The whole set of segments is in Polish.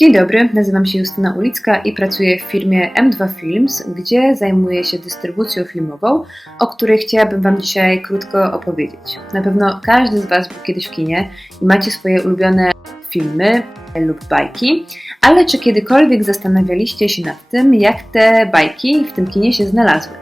Dzień dobry, nazywam się Justyna Ulicka i pracuję w firmie M2 Films, gdzie zajmuję się dystrybucją filmową, o której chciałabym Wam dzisiaj krótko opowiedzieć. Na pewno każdy z Was był kiedyś w kinie i macie swoje ulubione filmy lub bajki, ale czy kiedykolwiek zastanawialiście się nad tym, jak te bajki w tym kinie się znalazły?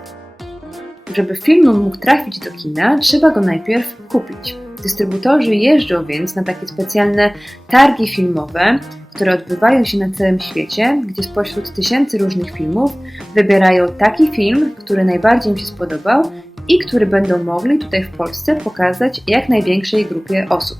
Żeby film mógł trafić do kina, trzeba go najpierw kupić. Dystrybutorzy jeżdżą więc na takie specjalne targi filmowe, które odbywają się na całym świecie, gdzie spośród tysięcy różnych filmów wybierają taki film, który najbardziej im się spodobał i który będą mogli tutaj w Polsce pokazać jak największej grupie osób.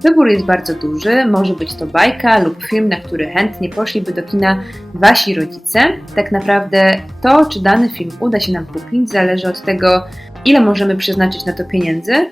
Wybór jest bardzo duży, może być to bajka lub film, na który chętnie poszliby do kina wasi rodzice. Tak naprawdę to, czy dany film uda się nam kupić, zależy od tego, ile możemy przeznaczyć na to pieniędzy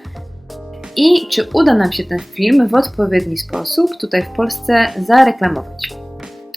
i czy uda nam się ten film w odpowiedni sposób tutaj w Polsce zareklamować.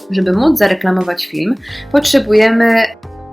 Żeby móc zareklamować film, potrzebujemy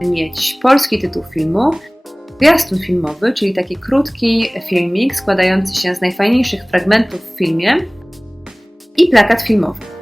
mieć polski tytuł filmu, zwiastun filmowy, czyli taki krótki filmik składający się z najfajniejszych fragmentów w filmie i plakat filmowy.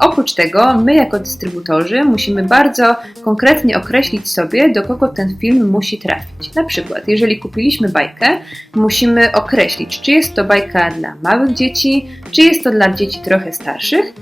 Oprócz tego, my jako dystrybutorzy musimy bardzo konkretnie określić sobie, do kogo ten film musi trafić. Na przykład, jeżeli kupiliśmy bajkę, musimy określić, czy jest to bajka dla małych dzieci, czy jest to dla dzieci trochę starszych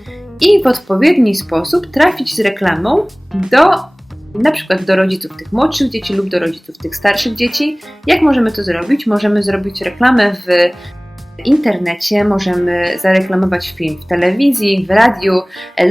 i w odpowiedni sposób trafić z reklamą do na przykład do rodziców tych młodszych dzieci lub do rodziców tych starszych dzieci. Jak możemy to zrobić? Możemy zrobić reklamę w internecie, możemy zareklamować film w telewizji, w radiu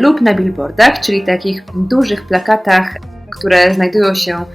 lub na billboardach, czyli takich dużych plakatach, które znajdują się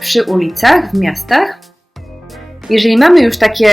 przy ulicach w miastach. Jeżeli mamy już takie,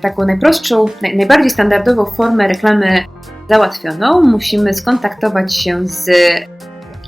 taką najprostszą, naj, najbardziej standardową formę reklamy załatwioną, musimy skontaktować się z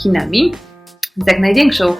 kinami, z jak największą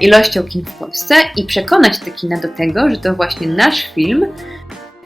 ilością kin w Polsce i przekonać te kina do tego, że to właśnie nasz film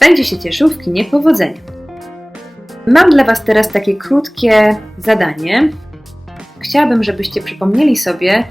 będzie się cieszył w kinie powodzeniem. Mam dla Was teraz takie krótkie zadanie. Chciałabym, żebyście przypomnieli sobie,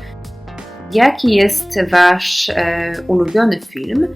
jaki jest Wasz e, ulubiony film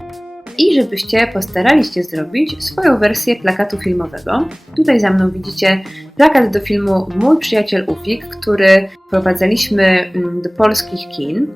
i żebyście postarali się zrobić swoją wersję plakatu filmowego. Tutaj za mną widzicie plakat do filmu Mój przyjaciel Ufik, który wprowadzaliśmy mm, do polskich kin.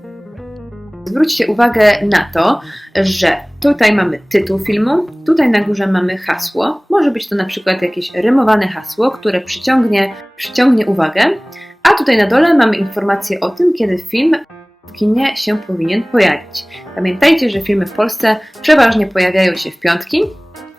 Zwróćcie uwagę na to, że tutaj mamy tytuł filmu, tutaj na górze mamy hasło. Może być to na przykład jakieś rymowane hasło, które przyciągnie, przyciągnie uwagę, a tutaj na dole mamy informację o tym, kiedy film w kinie się powinien pojawić. Pamiętajcie, że filmy w Polsce przeważnie pojawiają się w piątki.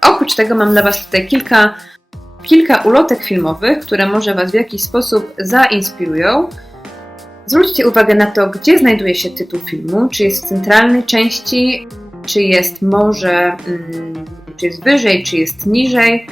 Oprócz tego mam dla Was tutaj kilka, kilka ulotek filmowych, które może Was w jakiś sposób zainspirują. Zwróćcie uwagę na to, gdzie znajduje się tytuł filmu, czy jest w centralnej części, czy jest może, mm, czy jest wyżej, czy jest niżej.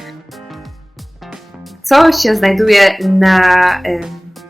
Co się znajduje na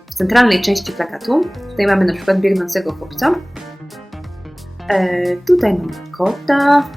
centralnej części plakatu. Tutaj mamy na przykład biegnącego chłopca. E, tutaj mamy kota.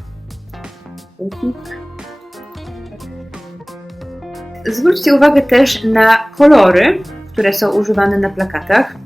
Zwróćcie uwagę też na kolory, które są używane na plakatach.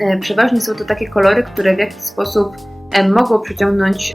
E, przeważnie są to takie kolory, które w jakiś sposób e, mogą przyciągnąć,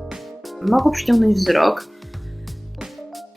mogą przyciągnąć wzrok.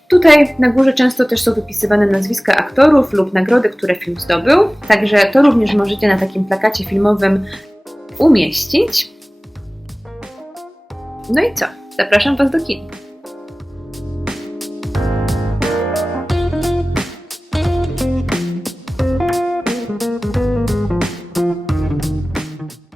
Tutaj na górze często też są wypisywane nazwiska aktorów lub nagrody, które film zdobył, także to również możecie na takim plakacie filmowym umieścić. No i co? Zapraszam Was do kin.